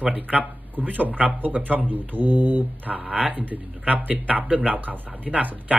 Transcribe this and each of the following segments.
สวัสดีครับ คุณผู้ชมครับพบกับช่อง YouTube ถาอินเทอร์เน็ตนะครับ ติดตามเรื่องราวข่าวสารที่น่าสนใจ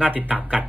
น่าติดตามกัน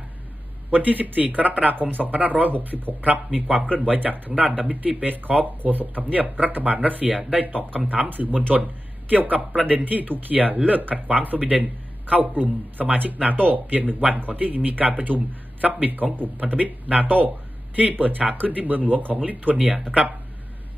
วันที่ 14 กรกฎาคม 2566 ครับ มีความเคลื่อนไหวจากทางด้านดัมมิตรีเบสคอฟโฆษกทำเนียบรัฐบาลรัสเซียได้ตอบคำถามสื่อมวลชน เกี่ยวกับประเด็นที่ทูเคียเลิกขัดขวางสวีเดน เข้ากลุ่มสมาชิกนาโตเพียงหนึ่งวันก่อนที่มีการประชุมซับบิทของกลุ่มพันธมิตรนาโตที่เปิดฉากขึ้นที่เมืองหลวงของลิทัวเนียนะครับ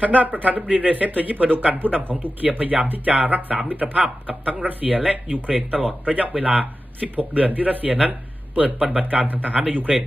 ทางด้านประธานาธิบดีเรเซปเทยิปเอโดกันผู้นำของตุรกีพยายามที่จะรักษามิตรภาพกับทั้งรัสเซียและยูเครนตลอดระยะเวลา 16 เดือนที่รัสเซียนั้น เปิดปฏิบัติการทางทหารในยูเครน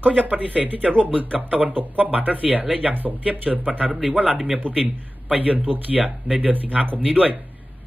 เขายังปฏิเสธที่จะร่วมมือกับตะวันตกคว่ำบาตรรัสเซีย และยังส่งเทียบเชิญประธานาธิบดีวลาดิเมียร์ปูติน ไปเยือนทัวร์เกีในเดือนสิงหาคมนี้ด้วย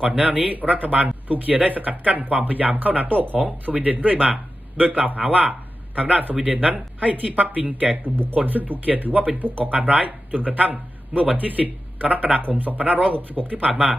ก่อนหน้านี้รัฐบาลทูเกีได้สกัดกั้นความพยายามเข้านาโต้ของสวีเดนเรื่อยมา โดยกล่าวหาว่าทางด้านสวีเดนนั้นให้ที่พักพิงแก่กลุ่มบุคคลซึ่งทูเกีถือว่าเป็นผู้ก่อการร้ายจนกระทั่ง เมื่อวันที่ 10 กรกฎาคม 2566 ที่ผ่านมา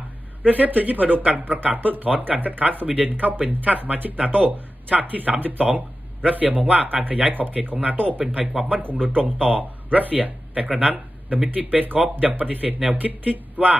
เรเซปเทยิปเปอร์โดกันประกาศเพิกถอนการคัดค้านสวีเดนเข้าเป็นชาติสมาชิกนาโตชาติที่ 32 รัสเซียมองว่าการขยายขอบเขตของนาโตเป็นภัยความมั่นคงโดยตรงต่อรัสเซีย แต่กระนั้นดมิทรีเปสคอฟยังปฏิเสธแนวคิดที่ว่า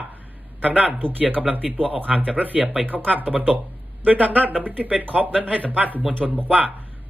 ทางด้านทูเกียกำลังตีตัวออกห่างจากรัสเซียไปเข้าข้างตะวันตก โดยทางด้านดมิทรีเปสคอฟนั้นให้สัมภาษณ์สื่อมวลชนบอกว่า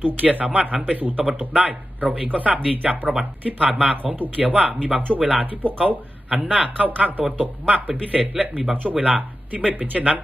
ทูเกียสามารถหันไปสู่ตะวันตกได้ เราเองก็ทราบดีจากประวัติที่ผ่านมาของทูเกียว่ามีบางช่วงเวลาที่พวกเขาหันหน้าเข้าข้างตะวันตกมากเป็นพิเศษ และมีบางช่วงเวลาที่ไม่เป็นเช่นนั้น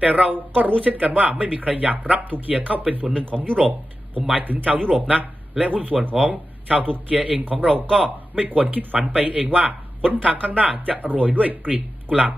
แต่เราก็รู้เช่นกันว่าไม่มีใครอยากรับทูเกียเข้าเป็นส่วนหนึ่งของยุโรป ผมหมายถึงชาวยุโรปนะ และหุ้นส่วนของชาวทูเกียเองของเราก็ไม่ควรคิดฝันไปเองว่าหนทางข้างหน้าจะโรยด้วยกลีบกุหลาบ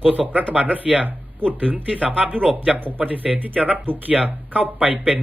โฆษกรัฐบาลรัสเซียพูดถึงที่สหภาพยุโรปยังคงปฏิเสธที่จะรับทูเกียเข้าไปเป็น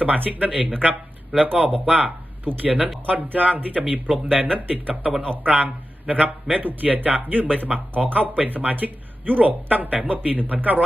สมาชิกนั่นเองนะครับ แล้วก็บอกว่าทูเกียนั้นค่อนข้างที่จะมีพรมแดนนั้นติดกับตะวันออกกลางนะครับแม้ทูเกียจะยื่นใบสมัครขอเข้าเป็นสมาชิกยุโรปตั้งแต่เมื่อปี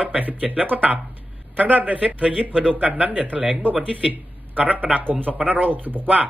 1987 แล้วก็ตาม ทางด้านเรเซปเทยิปเพโดกันนั้นเนี่ยแถลงเมื่อวันที่ 10 กรกฎาคม 2566 ว่า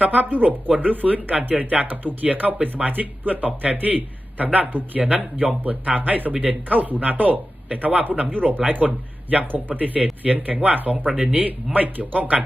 สภาพยุโรปควรรื้อฟื้นการเจรจากับทูเกียเข้าเป็นสมาชิก เพื่อตอบแทนที่ทางด้านทูเกียนั้นยอมเปิดทางให้สวีเดนเข้าสู่นาโต แต่ทว่าผู้นำยุโรปหลายคนยังคงปฏิเสธเสียงแข็งว่า 2 ประเด็นนี้ไม่เกี่ยวข้องกัน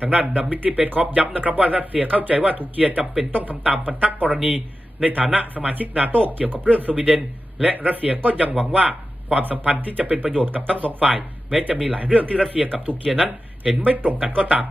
ทางด้านดัมมิตรีเปนคอฟย้ำนะครับว่ารัสเซียเข้าใจว่าทูเกียจำเป็นต้องทำตามพันธกรณี ในฐานะสมาชิกนาโตเกี่ยวกับเรื่องสวีเดน และรัสเซียก็ยังหวังว่าความสัมพันธ์ที่จะเป็นประโยชน์กับทั้งสองฝ่าย แม้จะมีหลายเรื่องที่รัสเซียกับทูเกียนั้น เห็นไม่ตรงกันก็ตาม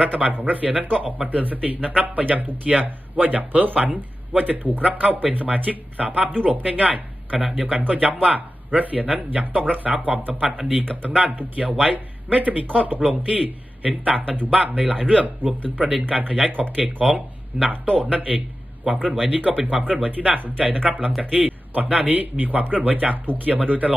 รัฐบาลของรัสเซียนั้นก็ออกมาเตือนสตินะครับไปยังทูเกียว่าอย่าเพ้อฝันว่าจะถูกรับเข้าเป็นสมาชิกสหภาพยุโรปง่าย ๆ ขณะเดียวกันก็ย้ำว่า รัสเซียนั้นยังต้องรักษาความสัมพันธ์อันดีกับทางด้านทูเกีเอาไว้ แม้จะมีข้อตกลงที่เห็นต่างกันอยู่บ้างในหลายเรื่อง รวมถึงประเด็นการขยายขอบเขตของนาโต้นั่นเอง ความเคลื่อนไหวนี้ก็เป็นความเคลื่อนไหวที่น่าสนใจนะครับ หลังจากที่ก่อนหน้านี้มีความเคลื่อนไหวจากทูเกียมาโดยตล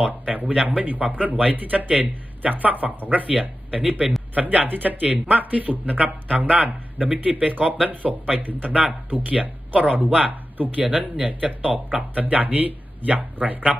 อด แต่ยังไม่มีความเคลื่อนไหวที่ชัดเจนจากฝากฝั่งของรัสเซีย แต่นี่เป็นสัญญาณที่ชัดเจนมากที่สุดนะครับทางด้านดมิทรีเปสคอฟนั้นส่งไปถึงทางด้านทูเกีย ก็รอดูว่าทูเกียนั้นเนี่ยจะตอบกลับสัญญาณนี้อย่างไรครับ